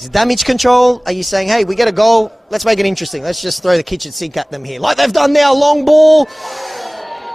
Is damage control? Are you saying, hey, we get a goal, let's make it interesting. Let's just throw the kitchen sink at them here. Like they've done now, long ball,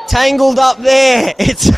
tangled up there. It's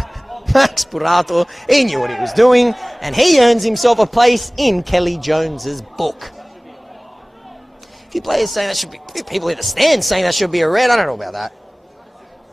Max Purato. He knew what he was doing, and he earns himself a place in Kelly Jones's book. A few players saying that should be, people in the stands saying that should be a red. I don't know about that.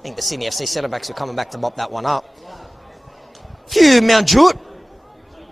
I think the Sydney FC centre backs were coming back to mop that one up. Few Mount Druitt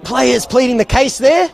players pleading the case there.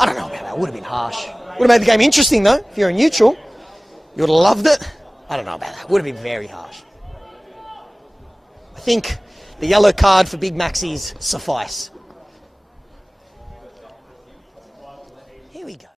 I don't know about that. Would have been harsh. Would have made the game interesting though. If you're a neutral, you would have loved it. I don't know about that. Would have been very harsh. I think the yellow card for Big Maxies suffice. Here we go.